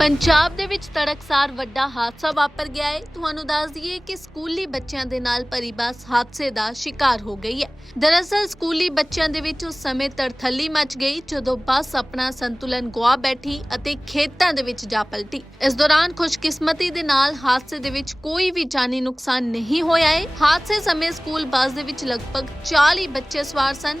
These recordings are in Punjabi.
ਪੰਜਾਬ ਦੇ ਵਿੱਚ ਤੜਕਸਾਰ ਵੱਡਾ ਹਾਦਸਾ ਵਾਪਰ ਗਿਆ ਹੈ। ਤੁਹਾਨੂੰ ਦੱਸ ਦਈਏ ਕਿ ਸਕੂਲੀ ਬੱਚਿਆਂ ਦੇ ਨਾਲ ਭਰੀ ਬੱਸ ਹਾਦਸੇ ਦਾ ਸ਼ਿਕਾਰ ਹੋ ਗਈ ਹੈ। ਦਰਅਸਲ ਸਕੂਲੀ ਬੱਚਿਆਂ ਦੇ ਵਿੱਚ ਉਸ ਸਮੇਂ ਤੜਥੱਲੀ ਮਚ ਗਈ ਜਦੋਂ ਬੱਸ ਆਪਣਾ ਸੰਤੁਲਨ ਗੁਆ ਬੈਠੀ ਅਤੇ ਖੇਤਾਂ ਦੇ ਵਿੱਚ ਜਾ ਪਲਟੀ। ਇਸ ਦੌਰਾਨ ਖੁਸ਼ਕਿਸਮਤੀ ਦੇ ਨਾਲ ਹਾਦਸੇ ਦੇ ਵਿੱਚ ਕੋਈ ਵੀ ਜਾਨੀ ਨੁਕਸਾਨ ਨਹੀਂ ਹੋਇਆ ਹੈ। ਹਾਦਸੇ ਸਮੇਂ ਸਕੂਲ ਬੱਸ ਦੇ ਵਿੱਚ ਲਗਭਗ 40 ਬੱਚੇ ਸਵਾਰ ਸਨ।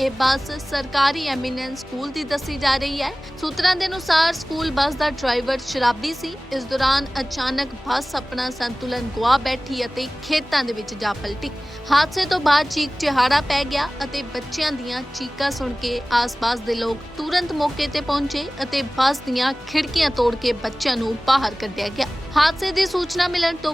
ਇਹ ਬੱਸ ਸਰਕਾਰੀ ਐਮੀਨੈਂਸ ਸਕੂਲ ਦੀ ਦੱਸੀ ਜਾ ਰਹੀ ਹੈ। ਸੂਤਰਾਂ ਦੇ ਅਨੁਸਾਰ ਸਕੂਲ ਬੱਸ ਦਾ ਡਰਾਈਵਰ ਸ਼ਰਾਬੀ ਸੀ। ਇਸ ਦੌਰਾਨ ਅਚਾਨਕ ਬੱਸ ਆਪਣਾ ਸੰਤੁਲਨ ਗੁਆ ਬੈਠੀ ਅਤੇ ਖੇਤਾਂ ਦੇ ਵਿੱਚ ਜਾ ਪਲਟੀ। ਹਾਦਸੇ ਤੋਂ ਬਾਅਦ ਚੀਕ ਚਿਹਾੜਾ ਪੈ ਗਿਆ ਅਤੇ ਬੱਚਿਆਂ ਦੀਆਂ ਚੀਕਾਂ ਸੁਣ ਕੇ ਆਸ-ਪਾਸ ਦੇ ਲੋਕ ਤੁਰੰਤ ਮੌਕੇ ਤੇ ਪਹੁੰਚੇ ਅਤੇ ਬੱਸ ਦੀਆਂ ਖਿੜਕੀਆਂ ਤੋੜ ਕੇ ਬੱਚਿਆਂ ਨੂੰ ਬਾਹਰ ਕੱਢਿਆ ਗਿਆ। ਹਾਦਸੇ ਦੀ ਸੂਚਨਾ ਮਿਲਣ ਤੋਂ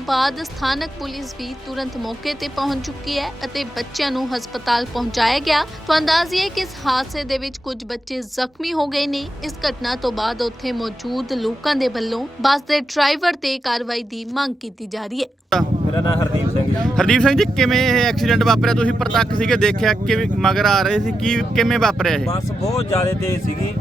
ਬਾਅਦ ਸਥਾਨਕ ਪੁਲਿਸ ਵੀ ਤੁਰੰਤ ਮੌਕੇ ਤੇ ਪਹੁੰਚ ਚੁੱਕੀ ਹੈ ਅਤੇ ਬੱਚਿਆਂ ਨੂੰ ਹਸਪਤਾਲ ਪਹੁੰਚਾਇਆ ਗਿਆ। ਤੋਂ ਅੰਦਾਜ਼ੀਏ ਕਿ ਇਸ ਹਾਦਸੇ ਦੇ ਵਿੱਚ ਕੁਝ ਬੱਚੇ ਜ਼ਖਮੀ ਹੋ ਗਏ ਨੇ। ਇਸ ਘਟਨਾ ਤੋਂ ਬਾਅਦ ਉੱਥੇ ਮੌਜੂਦ ਲੋਕਾਂ ਦੇ ਵੱਲੋਂ ਬੱਸ ਦੇ ਡਰਾਈਵਰ ਤੇ ਕਾਰਵਾਈ ਦੀ ਮੰਗ ਕੀਤੀ ਜਾ ਰਹੀ ਹੈ। ਮੇਰਾ ਨਾਮ ਹਰਦੀਪ ਸਿੰਘ ਜੀ। ਹਰਦੀਪ ਸਿੰਘ ਜੀ ਕਿਵੇਂ ਇਹ ਐਕਸੀਡੈਂਟ ਵਾਪਰਿਆ? ਤੁਸੀਂ ਪ੍ਰਤੱਖ ਸੀਗੇ ਦੇਖਿਆ ਕਿਵੇਂ ਮਗਰ ਆ ਰਹੇ ਸੀ ਕੀ ਕਿਵੇਂ ਵਾਪਰਿਆ ਇਹ? ਬੱਸ ਬਹੁਤ ਜ਼ਿਆਦਾ ਤੇਜ਼ ਸੀਗੀ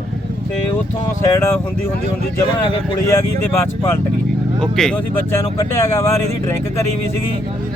ਤੇ ਉੱਥੋਂ ਸਾਈਡ ਹੁੰਦੀ ਹੁੰਦੀ ਹੁੰਦੀ ਜਮਾਂ ਆ ਕੇ ਪੁਲੀ ਆ ਗਈ ਤੇ ਬੱਸ ਪਲਟ ਗਈ। ਓਕੇ। ਜਦੋਂ ਅਸੀਂ ਬੱਚਿਆਂ ਨੂੰ ਕੱਢਿਆ ਗਾ ਬਾਹਰ ਇਹਦੀ ਡਰਿੰਕ ਕਰੀ ਵੀ ਸੀਗੀ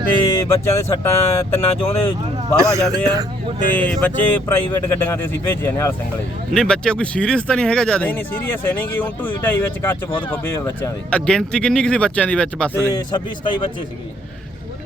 ਤੇ ਬੱਚਿਆਂ ਦੇ ਸੱਟਾਂ ਤਿੰਨਾਂ ਚੋਂ ਦੇ ਵਾਹਵਾ ਜਾਂਦੇ ਆ ਤੇ ਬੱਚੇ ਪ੍ਰਾਈਵੇਟ ਗੱਡੀਆਂ ਤੇ ਅਸੀਂ ਭੇਜੇ ਨੇ ਹਾਲ ਜੀ। ਨਹੀਂ ਬੱਚੇ ਕੋਈ ਸੀਰੀਅਸ ਤਾਂ ਨਹੀਂ ਹੈਗਾ ਜ਼ਿਆਦਾ? ਨਹੀਂ ਨਹੀਂ ਸੀਰੀਅਸ ਹੈ ਨਹੀਂ ਕਿ ਉਹ ਢੂਈ ਢਾਈ ਵਿੱਚ ਕੱਚ ਬਹੁਤ ਖੱਬੇ ਹੋਏ ਬੱਚਿਆਂ ਦੇ। ਗਿਣਤੀ ਕਿੰਨੀ ਕੁ ਸੀ ਬੱਚਿਆਂ ਦੀ ਵਿੱਚ ਬੱਸ ਤੇ ਦੇ? 26 27 ਬੱਚੇ ਸੀਗੇ।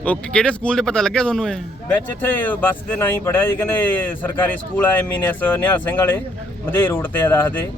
ਓਕੇ ਕਿਹੜੇ ਸਕੂਲ ਦੇ ਪਤਾ ਲੱਗਿਆ ਤੁਹਾਨੂੰ ਇਹ? ਵਿੱਚ ਇੱਥੇ ਬੱਸ ਦੇ ਨਾਂ ਹੀ ਪੜਿਆ ਜੀ ਕਹਿੰਦੇ ਸਰਕਾਰੀ ਸਕੂਲ ਆ ਐਮਐਨਐਸ ਨਿਹਾਲ ਸਿੰਘ ਵਾਲੇ ਮਧੇ ਰੋਡ ਤੇ ਆ ਦੱਸਦੇ।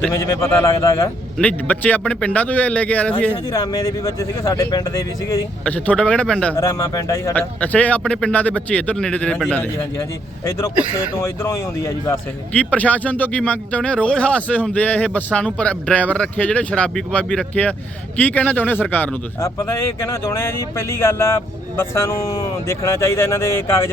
ਜਿਵੇਂ ਜਿਵੇਂ ਪਤਾ ਲੱਗਦਾ ਹੈਗਾ। ਨਹੀਂ ਬੱਚੇ ਆਪਣੇ ਪਿੰਡਾਂ ਤੋਂ ਹੀ ਲੈ ਕੇ ਆ ਰਹੇ ਸੀ ਇਹ? ਹਾਂਜੀ ਰਾਮੇ ਦੇ ਵੀ ਬੱਚੇ ਸੀਗੇ ਸਾਡੇ ਪਿੰਡ ਦੇ ਵੀ ਸੀਗੇ ਜੀ। ਅੱਛਾ ਤੁਹਾਡਾ ਕਿਹੜਾ ਪਿੰਡ ਆ? ਰਾਮਾ ਪਿੰਡ ਆ ਜੀ ਸਾਡਾ। ਅੱਛਾ- ਇਹ ਆਪਣੇ ਪਿੰਡਾਂ ਦੇ ਬੱਚੇ ਇੱਧਰ ਨੇੜੇ ਹਾਂਜੀ ਪਿੰਡਾਂ ਹਾਂਜੀ ਦੇ? ਹਾਂਜੀ ਹਾਂਜੀ। ਇਧਰੋਂ ਕੁੱਸੇ ਤੋਂ ਇਧਰੋਂ ਹੀ ਹੁੰਦੀ ਆ ਜੀ ਬੱਸ ਇਹ। ਕੀ ਪ੍ਰਸ਼ਾਸਨ ਤੋਂ ਕੀ ਮੰਗ ਚਾਹੁੰਦੇ ਆ? ਰੋਜ਼ ਹਾਦਸੇ ਹੁੰਦੇ ਆ ਇਹ ਬੱਸਾਂ ਨੂੰ ਪਰ ਡਰਾਈਵਰ ਰੱਖੇ ਆ, ਜਿਹੜੇ ਸ਼ਰਾਬੀ ਕਬਾਬੀ ਰੱਖੇ ਆ। ਕੀ ਕਹਿਣਾ ਚਾਹੁੰਦੇ ਆ ਸਰਕਾਰ ਨੂੰ ਤੁਸੀਂ? ਆਪਾਂ ਤਾਂ ਇਹ ਕਹਿਣਾ ਚਾਹੁੰਦੇ ਆ ਜੀ ਪਹਿਲੀ ਗੱਲ ਆ ਬੱਸਾਂ ਨੂੰ ਦੇਖਣਾ ਚਾਹੀਦਾ ਇਹਨਾਂ ਦੇ ਕਾਗਜ਼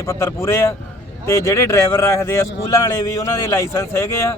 ਪੱਤਰ ਪੂਰੇ ਆ। ਤੇ ਜਿਹੜੇ ਡਰਾਈਵਰ ਰੱਖਦੇ ਆ ਸਕੂਲਾਂ ਵਾਲੇ ਵੀ ਉਹਨਾਂ ਦੇ ਲਾਇਸੈਂਸ ਹੈਗੇ ਆ।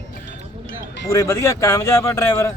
ਪੂਰੇ ਵਧੀਆ ਕਾਮਯਾਬ ਆ ਡਰਾਈਵਰ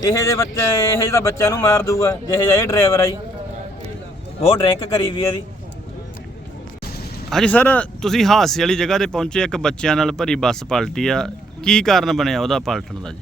ਇਹੋ ਜਿਹੇ ਬੱਚੇ ਇਹੋ ਜਿਹੇ ਤਾਂ ਬੱਚਿਆਂ ਨੂੰ ਮਾਰ ਦੂਗਾ ਜਿਹੇ ਜਿਹਾ ਇਹ ਡਰਾਈਵਰ ਆ ਜੀ। ਬਹੁਤ ਡਰਿੰਕ ਕਰੀ ਵੀ ਆ ਦੀ ਹਾਂਜੀ ਸਰ ਤੁਸੀਂ ਹਾਦਸੇ ਵਾਲੀ ਜਗ੍ਹਾ ਤੇ ਪਹੁੰਚੇ ਇੱਕ ਬੱਚਿਆਂ ਨਾਲ ਭਰੀ ਬੱਸ ਪਲਟੀ ਆ। ਕੀ ਕਾਰਨ ਬਣਿਆ ਉਹਦਾ ਪਲਟਣ ਦਾ ਜੀ?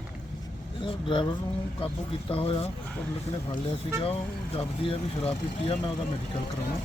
ਡਰਾਈਵਰ ਨੂੰ ਕਾਬੂ ਕੀਤਾ ਹੋਇਆ ਪਬਲਿਕ ਨੇ ਫੜ ਲਿਆ ਸੀਗਾ ਉਹ ਜਪਦੀ ਹੈ ਵੀ ਸ਼ਰਾਬ ਪੀਤੀ ਆ ਮੈਂ ਉਹਦਾ ਮੈਡੀਕਲ ਕਰਾਉਣਾ।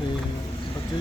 ਤੇ ਬੱਚੇ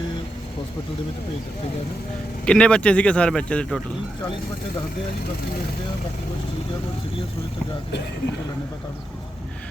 ਹਸਪੀਟਲ ਦੇ ਵਿੱਚ ਭੇਜ ਦਿੱਤੇ ਗਏ ਨੇ। ਕਿੰਨੇ ਬੱਚੇ ਸੀਗੇ ਸਾਰੇ ਬੱਚੇ ਦੇ ਟੋਟਲ? 40 ਬੱਚੇ ਦੱਸਦੇ ਆ ਜੀ, ਬਾਕੀ ਵੇਖਦੇ ਆ, ਬਾਕੀ ਕੁਝ ਠੀਕ ਆ, ਕੋਈ ਸੀਰੀਅਸ ਹੋਏ ਤਾਂ ਜਾ ਕੇ ਹਸਪੀਟਲ ਲੈਣੇ ਪਤਾ,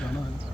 ਜਾਣਾ ਹੈ।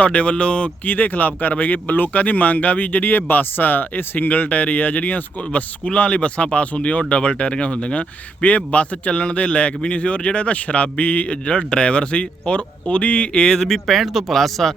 ਤੁਹਾਡੇ ਵੱਲੋਂ ਕਿਹਦੇ ਖਿਲਾਫ ਕਾਰਵਾਈ ਕੀ ਲੋਕਾਂ ਦੀ ਮੰਗ ਆ ਵੀ ਜਿਹੜੀ ਇਹ ਬੱਸ ਆ, ਇਹ ਸਿੰਗਲ ਟਾਇਰੀ ਆ, ਜਿਹੜੀਆਂ ਸਕੂ- ਬੱਸ- ਸਕੂਲਾਂ ਵਾਲੀ ਬੱਸਾਂ ਪਾਸ ਹੁੰਦੀਆਂ, ਉਹ ਡਬਲ ਟਾਇਰੀਆਂ ਹੁੰਦੀਆਂ। ਵੀ ਇਹ ਬੱਸ ਚੱਲਣ ਦੇ ਲਾਇਕ ਵੀ ਨਹੀਂ ਸੀ ਔਰ ਜਿਹੜਾ ਇਹਦਾ ਸ਼ਰਾਬੀ, ਜਿਹੜਾ ਡਰਾਈਵਰ ਸੀ ਔਰ ਉਹਦੀ ਏਜ਼ ਵੀ 65 ਤੋਂ ਪਲੱਸ ਆ,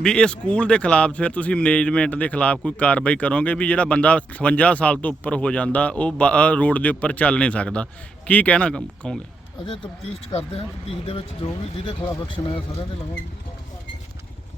ਵੀ ਇਹ ਸਕੂਲ ਦੇ ਖਿਲਾਫ ਫਿਰ ਤੁਸੀਂ ਮੈਨੇਜਮੈਂਟ ਦੇ ਖਿਲਾਫ ਕੋਈ ਕਾਰਵਾਈ ਕਰੋਗੇ ਵੀ ਜਿਹੜਾ ਬੰਦਾ 58 ਸਾਲ ਤੋਂ ਉੱਪਰ ਹੋ ਜਾਂਦਾ, ਉਹ ਰੋਡ ਦੇ ਉੱਪਰ ਚੱਲ ਨਹੀਂ ਸਕਦਾ? ਕੀ ਕਹਿਣਾ ਕਹੋਗੇ? ਅਜੇ ਤਫਤੀਸ਼ ਕਰਦੇ ਹਾਂ, ਤਫਤੀਸ਼ ਦੇ ਵਿੱਚ ਜੋ ਵੀ ਜਿਹਦੇ ਖਿਲਾਫ ਐਕਸ਼ਨ ਆਇਆ ਸਾਰਿਆਂ ਦੇ ਲਵਾਂਗੇ।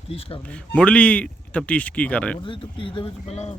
ਤਫਤੀਸ਼ ਕਰਦੇ ਹਾਂ। ਮੁੱਢਲੀ ਤਫਤੀਸ਼ ਕੀ ਕਰ ਰਹੇ ਹੋ? ਉਹਦੀ ਤਫਤੀਸ਼ ਦੇ ਵਿੱਚ ਪਹਿਲਾਂ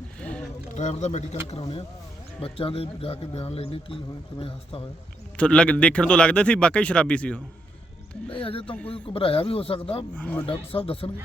ਡਰਾਈਵਰ ਦਾ ਮੈਡੀਕਲ ਕਰਾਉਣੇ ਆ। ਬੱਚਿਆਂ ਦੇ ਜਾ ਕੇ ਬਿਆਨ ਲੈਣੇ ਕੀ ਹੋਇਆ ਕਿਵੇਂ ਹਸਤਾ ਹੋਇਆ। ਤੋ ਲੱਗ- ਦੇਖਣ ਤੋਂ ਲੱਗਦਾ ਸੀ ਵਾਕਈ ਸ਼ਰਾਬੀ ਸੀ ਉਹ। ਨਹੀਂ ਅਜੇ ਤਾਂ ਕੋਈ ਘਬਰਾਇਆ ਵੀ ਹੋ ਸਕਦਾ ਡਾਕਟਰ ਸਾਹਿਬ ਦੱਸਣਗੇ।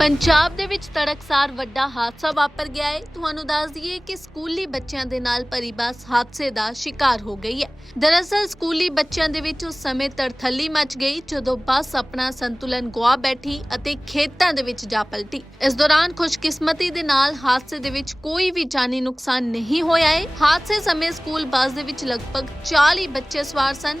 ਪੰਜਾਬ ਦੇ ਵਿੱਚ ਤੜਕਸਾਰ ਵੱਡਾ ਹਾਦਸਾ ਵਾਪਰ ਗਿਆ ਹੈ। ਤੁਹਾਨੂੰ ਦੱਸ ਦਈਏ ਕਿ ਸਕੂਲੀ ਬੱਚਿਆਂ ਦੇ ਨਾਲ ਭਰੀ ਬੱਸ ਹਾਦਸੇ ਦਾ ਸ਼ਿਕਾਰ ਹੋ ਗਈ ਹੈ। ਦਰਅਸਲ ਸਕੂਲੀ ਬੱਚਿਆਂ ਦੇ ਵਿੱਚ ਉਸ ਸਮੇਂ ਤੜਥੱਲੀ ਮਚ ਗਈ ਜਦੋਂ ਬੱਸ ਆਪਣਾ ਸੰਤੁਲਨ ਗੁਆ ਬੈਠੀ ਅਤੇ ਖੇਤਾਂ ਦੇ ਵਿੱਚ ਜਾ ਪਲਟੀ। ਇਸ ਦੌਰਾਨ ਖੁਸ਼ਕਿਸਮਤੀ ਦੇ ਨਾਲ ਹਾਦਸੇ ਦੇ ਵਿੱਚ ਕੋਈ ਵੀ ਜਾਨੀ ਨੁਕਸਾਨ ਨਹੀਂ ਹੋਇਆ ਹੈ। ਹਾਦਸੇ ਸਮੇਂ ਸਕੂਲ ਬੱਸ ਦੇ ਵਿੱਚ ਲਗਭਗ 40 ਬੱਚੇ ਸਵਾਰ ਸਨ।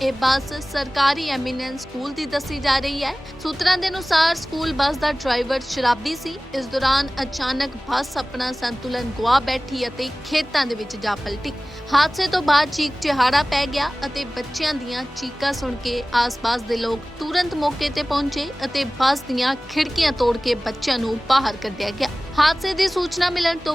ਇਹ ਬੱਸ ਸਰਕਾਰੀ ਐਮੀਨੈਂਸ ਸਕੂਲ ਦੀ ਦੱਸੀ ਜਾ ਰਹੀ ਹੈ। ਸੂਤਰਾਂ ਦੇ ਅਨੁਸਾਰ ਸਕੂਲ ਬੱਸ ਦਾ ਡਰਾਈਵਰ ਸ਼ਰਾਬੀ ਸੀ। ਇਸ ਦੌਰਾਨ ਅਚਾਨਕ ਬੱਸ ਆਪਣਾ ਸੰਤੁਲਨ ਗੁਆ ਬੈਠੀ ਅਤੇ ਖੇਤਾਂ ਦੇ ਵਿੱਚ ਜਾ ਪਲਟੀ। ਹਾਦਸੇ ਤੋਂ ਬਾਅਦ ਚੀਕ ਚਿਹਾੜਾ ਪੈ ਗਿਆ ਅਤੇ ਬੱਚਿਆਂ ਦੀਆਂ ਚੀਕਾਂ ਸੁਣ ਕੇ ਆਸ-ਪਾਸ ਦੇ ਲੋਕ ਤੁਰੰਤ ਮੌਕੇ ਤੇ ਪਹੁੰਚੇ ਅਤੇ ਬੱਸ ਦੀਆਂ ਖਿੜਕੀਆਂ ਤੋੜ ਕੇ ਬੱਚਿਆਂ ਨੂੰ ਬਾਹਰ ਕੱਢਿਆ ਗਿਆ। ਹਾਦਸੇ ਦੀ ਸੂਚਨਾ ਮਿਲਣ ਤੋਂ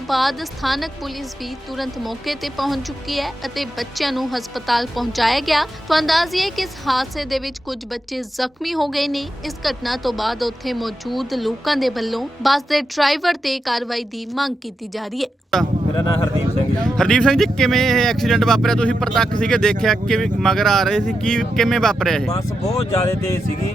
ਬਾਅਦ ਸਥਾਨਕ ਪੁਲਿਸ ਵੀ ਤੁਰੰਤ ਮੌਕੇ ਤੇ ਪਹੁੰਚ ਚੁੱਕੀ ਹੈ ਅਤੇ ਬੱਚਿਆਂ ਨੂੰ ਹਸਪਤਾਲ ਪਹੁੰਚਾਇਆ ਗਿਆ। ਤੋਂ ਅੰਦਾਜ਼ੀਏ ਕਿ ਇਸ ਹਾਦਸੇ ਦੇ ਵਿੱਚ ਕੁਝ ਬੱਚੇ ਜ਼ਖਮੀ ਹੋ ਗਏ ਨੇ। ਇਸ ਘਟਨਾ ਤੋਂ ਬਾਅਦ ਉੱਥੇ ਮੌਜੂਦ ਲੋਕਾਂ ਦੇ ਵੱਲੋਂ ਬੱਸ ਦੇ ਡਰਾਈਵਰ ਤੇ ਕਾਰਵਾਈ ਦੀ ਮੰਗ ਕੀਤੀ ਜਾ ਰਹੀ ਹੈ। ਮੇਰਾ ਨਾਮ ਹਰਦੀਪ ਸਿੰਘ ਜੀ ਹਰਦੀਪ ਸਿੰਘ ਜੀ ਕਿਵੇਂ ਇਹ ਐਕਸੀਡੈਂਟ ਵਾਪਰਿਆ? ਤੁਸੀਂ ਪ੍ਰਤੱਖ ਸੀਗੇ ਦੇਖਿਆ ਕਿਵੇਂ ਮਗਰ ਆ ਰਹੇ ਸੀ ਕੀ ਕਿਵੇਂ ਵਾਪਰਿਆ ਇਹ? ਬੱਸ ਬਹੁਤ ਜ਼ਿਆਦਾ ਤੇਜ਼ ਸੀਗੀ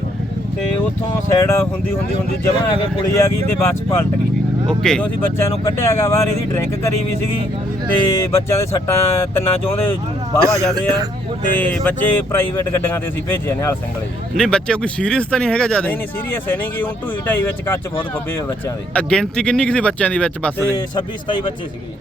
ਤੇ ਉੱਥੋਂ ਸਾਈਡ ਹੁੰਦੀ ਹੁੰਦੀ ਹੁੰਦੀ ਜਮਾਂ ਆ ਕੇ ਪੁਲੀ ਆ ਗਈ ਤੇ ਬੱਸ ਪਲਟ ਗਈ। ਓਕੇ। ਜਦੋਂ ਅਸੀਂ ਬੱਚਿਆਂ ਨੂੰ ਕੱਢਿਆਗਾ ਬਾਹਰ ਇਹਦੀ ਡਰਿੰਕ ਕਰੀ ਵੀ ਸੀਗੀ ਤੇ ਬੱਚਿਆਂ ਦੇ ਸੱਟਾਂ ਤਿੰਨਾਂ ਚੋਂ ਦੇ ਵਾਹਵਾ ਜਾਂਦੇ ਆ ਤੇ ਬੱਚੇ ਪ੍ਰਾਈਵੇਟ ਗੱਡੀਆਂ ਤੇ ਅਸੀਂ ਭੇਜੇ ਨਿਹਾਲ ਸਿੰਘ ਵਾਲੇ ਜੀ। ਨਹੀਂ ਬੱਚੇ ਕੋਈ ਸੀਰੀਅਸ ਤਾਂ ਨਹੀਂ ਹੈਗਾ ਜ਼ਿਆਦਾ? ਨਹੀਂ ਨਹੀਂ ਸੀਰੀਅਸ ਹੈ ਨਹੀਂ ਕਿ ਹੁਣ ਢੂਈ ਢਾਈ ਵਿੱਚ ਕੱਚ ਬਹੁਤ ਖੁੱਬੇ ਹੋਏ ਬੱਚਿਆਂ ਦੇ। ਗਿਣਤੀ ਕਿੰਨੀ ਕਿਸੇ ਬੱਚਿਆਂ ਦੀ ਵਿੱਚ ਬੱਸ ਤੇ ਦੇ? 26 27 ਬੱਚੇ ਸੀਗੇ।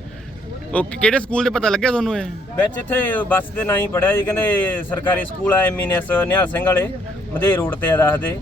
ਓਕੇ ਕਿਹੜੇ ਸਕੂਲ ਦੇ ਪਤਾ ਲੱਗਿਆ ਤੁਹਾਨੂੰ ਇਹ? ਵਿੱਚ ਇੱਥੇ ਬੱਸ ਦੇ ਨਾਂ ਹੀ ਪੜਿਆ ਜੀ। ਕਹਿੰਦੇ ਸਰਕਾਰੀ ਸਕੂਲ ਆ ਐਮਐਨਐਸ ਨਿਹਾਲ ਸਿੰਘ ਵਾਲੇ ਮਧੇ ਰੋਡ ਤੇ ਆ ਦੱਸਦੇ।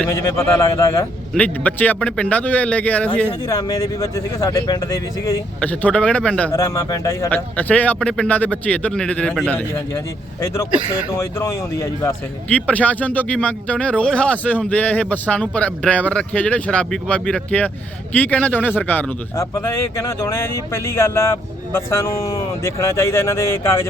ਜਿਵੇਂ ਜਿਵੇਂ ਪਤਾ ਲੱਗਦਾਗਾ ਨਹੀਂ ਬੱਚੇ ਆਪਣੇ ਪਿੰਡਾਂ ਤੋਂ ਹੀ ਲੈ ਕੇ ਆ ਰਹੇ ਸੀ ਇਹ। ਜੀ ਰਾਮੇ ਦੇ ਵੀ ਬੱਚੇ ਸੀਗੇ ਸਾਡੇ ਪਿੰਡ ਦੇ ਵੀ ਸੀਗੇ ਜੀ। ਅੱਛਾ ਤੁਹਾਡਾ ਕਿਹੜਾ ਪਿੰਡ ਆ? ਰਾਮਾ ਪਿੰਡ ਆ ਜੀ ਸਾਡਾ। ਅੱਛਾ, ਅੱਛਾ ਇਹ ਆਪਣੇ ਪਿੰਡਾਂ ਦੇ ਬੱਚੇ ਇੱਧਰ ਨੇੜੇ ਤੇੜੇ ਪਿੰਡਾਂ ਹਾਂਜੀ ਦੇ। ਹਾਂਜੀ ਹਾਂਜੀ ਇਧਰੋਂ ਕੁੱਸੇ ਤੋਂ ਇਧਰੋਂ ਹੀ ਹੁੰਦੀ ਆ ਜੀ ਬੱਸ ਇਹ। ਕੀ ਪ੍ਰਸ਼ਾਸਨ ਤੋਂ ਕੀ ਮੰਗ ਚਾਹੁੰਦੇ ਆ ਰੋਜ਼ ਹਾਦਸੇ ਹੁੰਦੇ ਆ ਇਹ ਬੱਸਾਂ ਨੂੰ ਪਰ ਡਰਾਈਵਰ ਰੱਖੇ ਆ, ਜਿਹੜੇ ਸ਼ਰਾਬੀ ਕਬਾਬੀ ਰੱਖੇ ਆ। ਕੀ ਕਹਿਣਾ ਚਾਹੁੰਦੇ ਆ ਸਰਕਾਰ ਨੂੰ ਤੁਸੀਂ? ਆਪਾਂ ਤਾਂ ਇਹ ਕਹਿਣਾ ਚਾਹੁੰਦੇ ਆ ਜੀ ਪਹਿਲੀ ਗੱਲ ਆ ਬੱਸਾਂ ਨੂੰ ਦੇਖਣਾ ਚਾਹੀਦਾ ਇਹਨਾਂ ਦੇ ਕਾਗਜ਼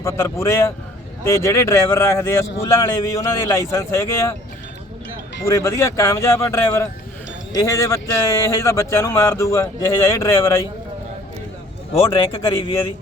ਪੱਤਰ ਪੂਰੇ ਆ। ਤੇ ਜਿਹੜੇ ਡਰਾਈਵਰ ਰੱਖਦੇ ਆ ਸਕੂਲਾਂ ਵਾਲੇ ਵੀ ਉਹਨਾਂ ਦੇ ਲਾਇਸੈਂਸ ਹੈਗੇ ਆ। ਪੂਰੇ ਵਧੀਆ ਕਾਮਯਾਬ ਆ ਡਰਾਈਵਰ ਇਹੋ ਜਿਹੇ ਬੱਚੇ ਇਹੋ ਜਿਹੇ ਤਾਂ ਬੱਚਿਆਂ ਨੂੰ ਮਾਰ ਦੂਗਾ ਜਿਹੇ ਜਿਹਾ ਇਹ ਡਰਾਈਵਰ ਆ ਜੀ। ਬਹੁਤ ਡਰਿੰਕ ਕਰੀ ਵੀ ਇਹਦੀ।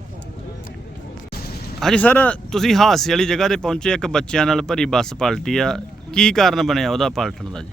ਹਾਂਜੀ ਸਰ ਤੁਸੀਂ ਹਾਦਸੇ ਵਾਲੀ ਜਗ੍ਹਾ ਤੇ ਪਹੁੰਚੇ ਇੱਕ ਬੱਚਿਆਂ ਨਾਲ ਭਰੀ ਬੱਸ ਪਲਟੀ ਆ। ਕੀ ਕਾਰਨ ਬਣਿਆ ਉਹਦਾ ਪਲਟਣ ਦਾ ਜੀ?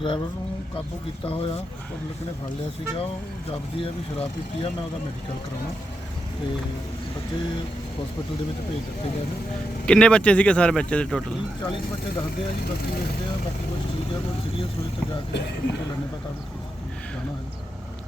ਡਰਾਈਵਰ ਨੂੰ ਕਾਬੂ ਕੀਤਾ ਹੋਇਆ ਪਬਲਿਕ ਨੇ ਫੜ ਲਿਆ ਸੀਗਾ। ਉਹ ਜਪਦੀ ਹੈ ਵੀ ਸ਼ਰਾਬ ਪੀਤੀ ਆ ਮੈਂ ਉਹਦਾ ਮੈਡੀਕਲ ਕਰਾਉਣਾ। ਤੇ ਬੱਚੇ ਹਸਪੀਟਲ ਦੇ ਵਿੱਚ ਭੇਜ ਦਿੱਤੇ ਗਏ ਨੇ। ਕਿੰਨੇ ਬੱਚੇ ਸੀਗੇ ਸਾਰੇ ਬੱਚੇ ਦੇ ਟੋਟਲ 40 ਬੱਚੇ ਦੱਸਦੇ ਆ ਜੀ ਬਾਕੀ ਵੇਖਦੇ ਆ ਬਾਕੀ ਕੁਝ ਠੀਕ ਆ ਕੋਈ ਸੀਰੀਅਸ ਹੋਏ ਤਾਂ ਜਾ ਕੇ ਹਸਪੀਟਲ ਲੈਣੇ ਪਤਾ।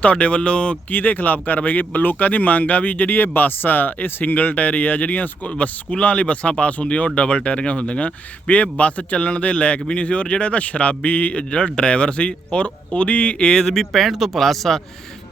ਤੁਹਾਡੇ ਵੱਲੋਂ ਕਿਹਦੇ ਖਿਲਾਫ ਕਾਰਵਾਈ ਕੀ ਲੋਕਾਂ ਦੀ ਮੰਗ ਆ ਵੀ ਜਿਹੜੀ ਇਹ ਬੱਸ ਆ, ਇਹ ਸਿੰਗਲ ਟਾਇਰੀ ਆ, ਜਿਹੜੀਆਂ ਸਕੂ- ਬੱਸ- ਸਕੂਲਾਂ ਵਾਲੀ ਬੱਸਾਂ ਪਾਸ ਹੁੰਦੀਆਂ, ਉਹ ਡਬਲ ਟਾਇਰੀਆਂ ਹੁੰਦੀਆਂ। ਵੀ ਇਹ ਬੱਸ ਚੱਲਣ ਦੇ ਲਾਇਕ ਵੀ ਨਹੀਂ ਸੀ ਔਰ ਜਿਹੜਾ ਇਹਦਾ ਸ਼ਰਾਬੀ, ਜਿਹੜਾ ਡਰਾਈਵਰ ਸੀ ਔਰ ਉਹਦੀ ਏਜ ਵੀ 65 ਤੋਂ ਪਲੱਸ ਆ,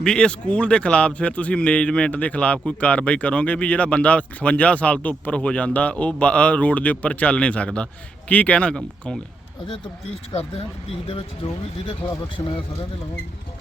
ਵੀ ਇਹ ਸਕੂਲ ਦੇ ਖਿਲਾਫ, ਫਿਰ ਤੁਸੀਂ ਮੈਨੇਜਮੈਂਟ ਦੇ ਖਿਲਾਫ ਕੋਈ ਕਾਰਵਾਈ ਕਰੋਗੇ ਵੀ ਜਿਹੜਾ ਬੰਦਾ 58 ਸਾਲ ਤੋਂ ਉੱਪਰ ਹੋ ਜਾਂਦਾ, ਉਹ ਬ- ਰੋਡ ਦੇ ਉੱਪਰ ਚੱਲ ਨਹੀਂ ਸਕਦਾ? ਕੀ ਕਹਿਣਾ ਕਹੋਗੇ? ਅਜੇ ਤਫਤੀਸ਼ ਕਰਦੇ ਹਾਂ, ਤਫਤੀਸ਼ ਦੇ ਵਿੱਚ ਜੋ ਵੀ ਜਿਹਦੇ ਖਿਲਾਫ ਐਕਸ਼ਨ ਆਇਆ ਸਾਰਿਆਂ ਦੇ ਲਵਾਂਗੇ।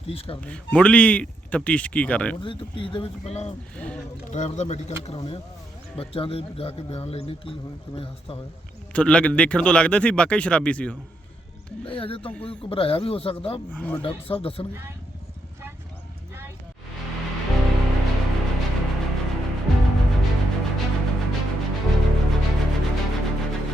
ਤਫਤੀਸ਼ ਕਰਦੇ ਹਾਂ। ਮੁੱਢਲੀ ਤਫਤੀਸ਼ ਕੀ ਕਰ ਰਹੇ ਹੋ? ਤਫਤੀਸ਼ ਦੇ ਵਿੱਚ ਪਹਿਲਾਂ ਡਰਾਈਵਰ ਦਾ ਮੈਡੀਕਲ ਕਰਾਉਣੇ ਆ। ਬੱਚਿਆਂ ਦੇ ਜਾ ਕੇ ਬਿਆਨ ਲੈਣੇ ਕੀ ਹੋਇਆ ਕਿਵੇਂ ਹਸਤਾ ਹੋਇਆ। ਤੋ ਲੱਗ ਦੇਖਣ ਤੋਂ ਲੱਗਦਾ ਸੀ ਵਾਕਈ ਸ਼ਰਾਬੀ ਸੀ ਉਹ। ਨਹੀਂ ਅਜੇ ਤਾਂ ਕੋਈ ਘਬਰਾਇਆ ਵੀ ਹੋ ਸਕਦਾ ਡਾਕਟਰ ਸਾਹਿਬ ਦੱਸਣਗੇ।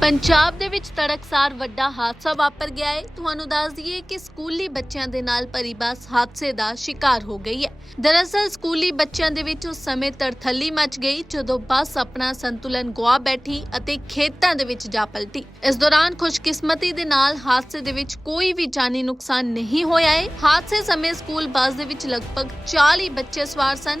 ਪੰਜਾਬ ਦੇ ਵਿੱਚ ਤੜਕਸਾਰ ਵੱਡਾ ਹਾਦਸਾ ਵਾਪਰ ਗਿਆ ਹੈ। ਤੁਹਾਨੂੰ ਦੱਸ ਦਈਏ ਕਿ ਸਕੂਲੀ ਬੱਚਿਆਂ ਦੇ ਨਾਲ ਭਰੀ ਬੱਸ ਹਾਦਸੇ ਦਾ ਸ਼ਿਕਾਰ ਹੋ ਗਈ ਹੈ। ਦਰਅਸਲ ਸਕੂਲੀ ਬੱਚਿਆਂ ਦੇ ਵਿੱਚ ਉਸ ਸਮੇਂ ਤਰਥੱਲੀ ਮਚ ਗਈ ਜਦੋਂ ਬੱਸ ਆਪਣਾ ਸੰਤੁਲਨ ਗੁਆ ਬੈਠੀ ਅਤੇ ਖੇਤਾਂ ਦੇ ਵਿੱਚ ਜਾ ਪਲਟੀ। ਇਸ ਦੌਰਾਨ ਖੁਸ਼ਕਿਸਮਤੀ ਦੇ ਨਾਲ ਹਾਦਸੇ ਦੇ ਵਿੱਚ ਕੋਈ ਵੀ ਜਾਨੀ ਨੁਕਸਾਨ ਨਹੀਂ ਹੋਇਆ ਹੈ। ਹਾਦਸੇ ਸਮੇਂ ਸਕੂਲ ਬੱਸ ਦੇ ਵਿੱਚ ਲਗਭਗ 40 ਬੱਚੇ ਸਵਾਰ ਸਨ।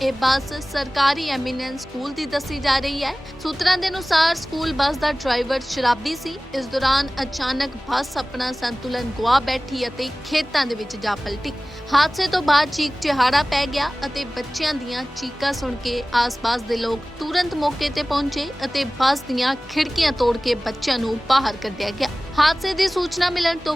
ਇਹ ਬੱਸ ਸਰਕਾਰੀ ਐਮੀਨੈਂਸ ਸਕੂਲ ਦੀ ਦੱਸੀ ਜਾ ਰਹੀ ਹੈ। ਸੂਤਰਾਂ ਦੇ ਅਨੁਸਾਰ ਸਕੂਲ ਬੱਸ ਦਾ ਡਰਾਈਵਰ ਸ਼ਰਾਬੀ ਸੀ। ਇਸ ਦੌਰਾਨ ਅਚਾਨਕ ਬੱਸ ਆਪਣਾ ਸੰਤੁਲਨ ਗੁਆ ਬੈਠੀ ਅਤੇ ਖੇਤਾਂ ਦੇ ਵਿੱਚ ਜਾ ਪਲਟੀ। ਹਾਦਸੇ ਤੋਂ ਬਾਅਦ ਚੀਕ ਚਿਹਾੜਾ ਪੈ ਗਿਆ ਅਤੇ ਬੱਚਿਆਂ ਦੀਆਂ ਚੀਕਾਂ ਸੁਣ ਕੇ ਆਸ-ਪਾਸ ਦੇ ਲੋਕ ਤੁਰੰਤ ਮੌਕੇ ਤੇ ਪਹੁੰਚੇ ਅਤੇ ਬੱਸ ਦੀਆਂ ਖਿੜਕੀਆਂ ਤੋੜ ਕੇ ਬੱਚਿਆਂ ਨੂੰ ਬਾਹਰ ਕੱਢਿਆ ਗਿਆ। ਹਾਦਸੇ ਦੀ ਸੂਚਨਾ ਮਿਲਣ ਤੋਂ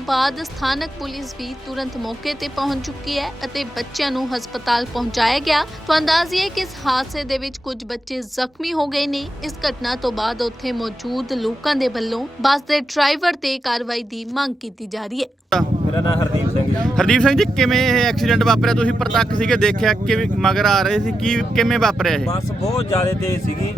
ਬਾਅਦ ਸਥਾਨਕ ਪੁਲਿਸ ਵੀ ਤੁਰੰਤ ਮੌਕੇ ਤੇ ਪਹੁੰਚ ਚੁੱਕੀ ਹੈ ਅਤੇ ਬੱਚਿਆਂ ਨੂੰ ਹਸਪਤਾਲ ਪਹੁੰਚਾਇਆ ਗਿਆ। ਤੋਂ ਅੰਦਾਜ਼ੀਏ ਕਿ ਇਸ ਹਾਦਸੇ ਦੇ ਵਿੱਚ ਕੁਝ ਬੱਚੇ ਜ਼ਖਮੀ ਹੋ ਗਏ ਨੇ। ਇਸ ਘਟਨਾ ਤੋਂ ਬਾਅਦ ਉੱਥੇ ਮੌਜੂਦ ਲੋਕਾਂ ਦੇ ਵੱਲੋਂ ਬੱਸ ਦੇ ਡਰਾਈਵਰ ਤੇ ਕਾਰਵਾਈ ਦੀ ਮੰਗ ਕੀਤੀ ਜਾ ਰਹੀ ਹੈ। ਮੇਰਾ ਨਾਮ ਹਰਦੀਪ ਸਿੰਘ ਜੀ। ਹਰਦੀਪ ਸਿੰਘ ਜੀ ਕਿਵੇਂ ਇਹ ਐਕਸੀਡੈਂਟ ਵਾਪਰਿਆ? ਤੁਸੀਂ ਪ੍ਰਤੱਖ ਸੀਗੇ ਦੇਖਿਆ ਕਿਵੇਂ ਮਗਰ ਆ ਰਹੇ ਸੀ ਕੀ ਕਿਵੇਂ ਵਾਪਰਿਆ ਇਹ? ਬੱਸ ਬਹੁਤ ਜ਼ਿਆਦਾ ਤੇਜ਼ ਸੀਗੀ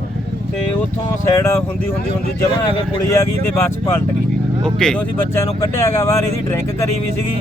ਤੇ ਉੱਥੋਂ ਸਾਈਡ ਹੁੰਦੀ ਹੁੰਦੀ ਹੁੰਦੀ ਜਮਾਂ ਆ ਕੇ ਪੁਲੀ ਆ ਗਈ ਤੇ ਬੱਸ ਪਲਟ ਗਈ। ਓਕੇ। ਜਦੋਂ ਅਸੀਂ ਬੱਚਿਆਂ ਨੂੰ ਕੱਢਿਆਗਾ ਬਾਹਰ ਇਹਦੀ ਡਰਿੰਕ ਕਰੀ ਵੀ ਸੀਗੀ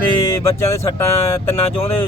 ਤੇ ਬੱਚਿਆਂ ਦੇ ਸੱਟਾਂ ਤਿੰਨਾਂ ਚੋਂ ਦੇ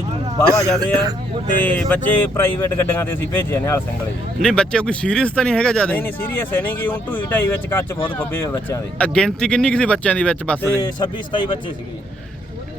ਜਾਂਦੇ ਆ ਤੇ ਬੱਚੇ ਪ੍ਰਾਈਵੇਟ ਗੱਡੀਆਂ ਤੇ ਅਸੀਂ ਭੇਜੇ ਨਿਹਾਲ ਸਿੰਘ ਵਾਲੇ ਜੀ। ਨਹੀਂ ਬੱਚੇ ਕੋਈ ਸੀਰੀਅਸ ਤਾਂ ਨਹੀਂ ਹੈਗਾ ਜ਼ਿਆਦਾ? ਨਹੀਂ ਨਹੀਂ ਸੀਰੀਅਸ ਹੈ ਨਹੀਂ ਕਿ ਹੁਣ ਢੂਈ ਢਾਈ ਵਿੱਚ ਕੱਚ ਬਹੁਤ ਖੁੱਬੇ ਹੋਏ ਬੱਚਿਆਂ ਦੇ। ਗਿਣਤੀ ਕਿੰਨੀ ਕਿਸੇ ਬੱਚਿਆਂ ਦੀ ਵਿੱਚ ਬੱਸ ਤੇ ਦੇ? 26 27 ਬੱਚੇ ਸੀਗੇ ਜੀ।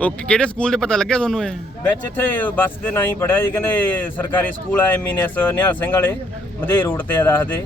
ਓਕੇ ਕਿਹੜੇ ਸਕੂਲ ਦੇ ਪਤਾ ਲੱਗਿਆ ਤੁਹਾਨੂੰ ਇਹ? ਵਿੱਚ ਇੱਥੇ ਬੱਸ ਦੇ ਨਾਂ ਹੀ ਪੜਿਆ ਜੀ ਕਹਿੰਦੇ ਸਰਕਾਰੀ ਸਕੂਲ ਆ ਐਮਐਨਐਸ ਨਿਹਾਲ ਸਿੰਘ ਵਾਲੇ ਮਧੇ ਰੋਡ ਤੇ ਆ ਦੱਸਦੇ।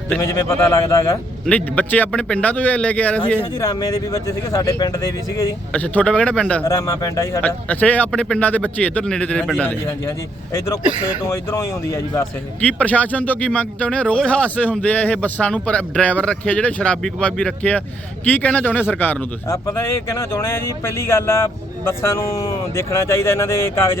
ਜਿਵੇਂ ਜਿਵੇਂ ਪਤਾ ਲੱਗਦਾਗਾ ਨਹੀਂ ਬੱਚੇ ਆਪਣੇ ਪਿੰਡਾਂ ਤੋਂ ਹੀ ਲੈ ਕੇ ਆ ਰਹੇ ਸੀ ਇਹ? ਜੀ ਰਾਮੇ ਦੇ ਵੀ ਬੱਚੇ ਸੀਗੇ ਸਾਡੇ ਪਿੰਡ ਦੇ ਵੀ ਸੀਗੇ ਜੀ। ਅੱਛਾ ਤੁਹਾਡਾ ਕਿਹੜਾ ਪਿੰਡ? ਆ ਰਾਮਾ ਪਿੰਡ ਆ ਜੀ ਸਾਡਾ। ਅੱਛਾ ਇਹ ਆਪਣੇ ਪਿੰਡਾਂ ਦੇ ਬੱਚੇ ਇੱਧਰ ਨੇੜੇ ਤੇੜੇ ਪਿੰਡਾਂ ਹਾਂਜੀ ਦੇ? ਹਾਂਜੀ ਹਾਂਜੀ। ਇਧਰੋਂ ਕੁੱਸੇ ਤੋਂ ਇਧਰੋਂ ਹੀ ਹੁੰਦੀ ਆ ਜੀ ਬੱਸ ਇਹ। ਕੀ ਪ੍ਰਸ਼ਾਸਨ ਤੋਂ ਕੀ ਮੰਗ ਚਾਹੁੰਦੇ ਆ? ਰੋਜ਼ ਹਾਦਸੇ ਹੁੰਦੇ ਆ ਇਹ ਬੱਸਾਂ ਨੂੰ ਪਰ ਡਰਾਈਵਰ ਰੱਖੇ ਆ, ਜਿਹੜੇ ਸ਼ਰਾਬੀ ਕਬਾਬੀ ਰੱਖੇ ਆ। ਕੀ ਕਹਿਣਾ ਚਾਹੁੰਦੇ ਆ ਸਰਕਾਰ ਨੂੰ ਤੁਸੀਂ? ਆਪਾਂ ਤਾਂ ਇਹ ਕਹਿਣਾ ਚਾਹੁੰਦੇ ਆ ਜੀ ਪਹਿਲੀ ਗੱਲ ਆ ਬੱਸਾਂ ਨੂੰ ਦੇਖਣਾ ਚਾਹੀਦਾ ਇਹਨਾਂ ਦੇ ਕਾਗਜ਼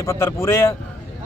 ਪੱਤਰ ਪੂਰੇ ਆ।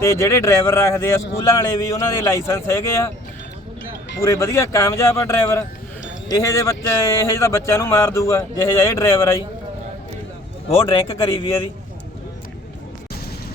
ਤੇ ਜਿਹੜੇ ਡਰਾਈਵਰ ਰੱਖਦੇ ਆ ਸਕੂਲਾਂ ਵਾਲੇ ਵੀ ਉਹਨਾਂ ਦੇ ਲਾਇਸੈਂਸ ਹੈਗੇ ਆ। ਪੂਰੇ ਵਧੀਆ ਕਾਮਯਾਬ ਆ ਡਰਾਈਵਰ ਇਹੋ ਜਿਹੇ ਬੱਚੇ ਇਹੋ ਜਿਹੇ ਤਾਂ ਬੱਚਿਆਂ ਨੂੰ ਮਾਰ ਦੂਗਾ ਜਿਹੇ ਜਿਹਾ ਇਹ ਡਰਾਈਵਰ ਆ ਜੀ। ਬਹੁਤ ਡਰਿੰਕ ਕਰੀ ਵੀ ਇਹਦੀ।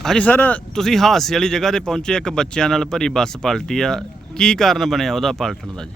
ਹਾਂਜੀ ਸਰ ਤੁਸੀਂ ਹਾਦਸੇ ਵਾਲੀ ਜਗ੍ਹਾ ਤੇ ਪਹੁੰਚੇ ਇੱਕ ਬੱਚਿਆਂ ਨਾਲ ਭਰੀ ਬੱਸ ਪਲਟੀ ਆ। ਕੀ ਕਾਰਨ ਬਣਿਆ ਉਹਦਾ ਪਲਟਣ ਦਾ ਜੀ?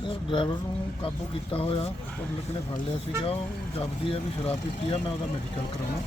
ਸਰ ਡਰਾਈਵਰ ਨੂੰ ਕਾਬੂ ਕੀਤਾ ਹੋਇਆ ਪਬਲਿਕ ਨੇ ਫੜ ਲਿਆ ਸੀਗਾ ਉਹ ਜਪਦੀ ਹੈ ਵੀ ਸ਼ਰਾਬ ਪੀਤੀ ਆ ਮੈਂ ਉਹਦਾ ਮੈਡੀਕਲ ਕਰਾਉਣਾ।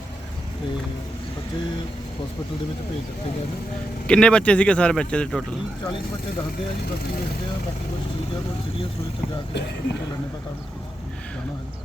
ਤੇ ਬੱਚੇ ਹਸਪੀਟਲ ਦੇ ਵਿੱਚ ਭੇਜ ਦਿੱਤੇ ਗਏ ਨੇ। ਕਿੰਨੇ ਬੱਚੇ ਸੀਗੇ ਸਾਰੇ ਬੱਚੇ ਦੇ ਟੋਟਲ 40 ਬੱਚੇ ਦੱਸਦੇ ਆ ਜੀ ਬਾਕੀ ਵੇਖਦੇ ਆ ਬਾਕੀ ਕੁਝ ਠੀਕ ਆ ਕੋਈ ਸੀਰੀਅਸ ਹੋਏ ਤਾਂ ਜਾ ਕੇ ਹਸਪੀਟਲ ਲੈਣੇ ਪਤਾ ਜਾਣਾ ਹੈ।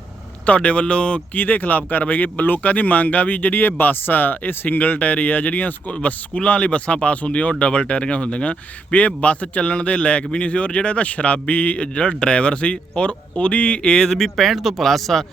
ਤੁਹਾਡੇ ਵੱਲੋਂ ਕਿਹਦੇ ਖਿਲਾਫ ਕਾਰਵਾਈ ਕੀ ਲੋਕਾਂ ਦੀ ਮੰਗ ਆ ਵੀ ਜਿਹੜੀ ਇਹ ਬੱਸ ਆ, ਇਹ ਸਿੰਗਲ ਟਾਇਰੀ ਆ, ਜਿਹੜੀਆਂ ਸਕੂ- ਬੱਸ- ਸਕੂਲਾਂ ਵਾਲੀ ਬੱਸਾਂ ਪਾਸ ਹੁੰਦੀਆਂ, ਉਹ ਡਬਲ ਟਾਇਰੀਆਂ ਹੁੰਦੀਆਂ। ਵੀ ਇਹ ਬੱਸ ਚੱਲਣ ਦੇ ਲਾਇਕ ਵੀ ਨਹੀਂ ਸੀ ਔਰ ਜਿਹੜਾ ਇਹਦਾ ਸ਼ਰਾਬੀ, ਜਿਹੜਾ ਡਰਾਈਵਰ ਸੀ ਔਰ ਉਹਦੀ ਏਜ਼ ਵੀ 65 ਤੋਂ ਪਲੱਸ ਆ,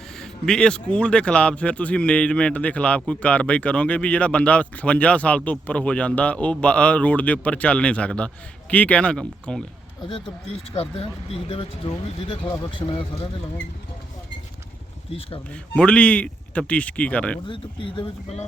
ਵੀ ਇਹ ਸਕੂਲ ਦੇ ਖਿਲਾਫ ਫਿਰ ਤੁਸੀਂ ਮੈਨੇਜਮੈਂਟ ਦੇ ਖਿਲਾਫ ਕੋਈ ਕਾਰਵਾਈ ਕਰੋਗੇ ਵੀ ਜਿਹੜਾ ਬੰਦਾ 58 ਸਾਲ ਤੋਂ ਉੱਪਰ ਹੋ ਜਾਂਦਾ, ਉਹ ਬ- ਰੋਡ ਦੇ ਉੱਪਰ ਚੱਲ ਨਹੀਂ ਸਕਦਾ? ਕੀ ਕਹਿਣਾ ਕਹੋ- ਕਹੋਗੇ? ਅਜੇ ਤਫਤੀਸ਼ ਕਰਦੇ ਹਾਂ ਤਫਤੀਸ਼ ਦੇ ਵਿੱਚ ਜੋ ਵੀ ਜਿਹਦੇ ਖਿਲਾਫ ਐਕਸ਼ਨ ਆਇਆ ਸਾਰਿਆਂ ਦੇ ਲਵਾਂਗੇ। ਤਫਤੀਸ਼ ਕਰਦੇ ਹਾਂ ਮੁੱਢਲੀ ਤਫਤੀਸ਼ ਕੀ ਕਰ ਰਹੇ ਹੋ? ਤਫਤੀਸ਼ ਦੇ ਵਿੱਚ ਪਹਿਲਾਂ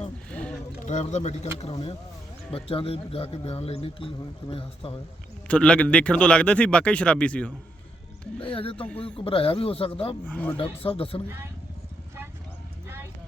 ਡਰਾਈਵਰ ਦਾ ਮੈਡੀਕਲ ਕਰਾਉਣੇ ਆ। ਬੱਚਿਆਂ ਦੇ ਜਾ ਕੇ ਬਿਆਨ ਲੈਣੇ ਕੀ ਹੋਇਆ ਕਿਵੇਂ ਹਸਤਾ ਹੋਇਆ। ਤੋ ਲੱਗ ਦੇਖਣ ਤੋਂ ਲੱਗਦਾ ਸੀ ਵਾਕਈ ਸ਼ਰਾਬੀ ਸੀ ਉਹ। ਨਹੀਂ ਅਜੇ ਤਾਂ ਕੋਈ ਘਬਰਾਇਆ ਵੀ ਹੋ ਸਕਦਾ। ਡਾਕਟਰ ਸਾਹਿਬ ਦੱਸਣਗੇ।